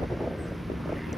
すいません。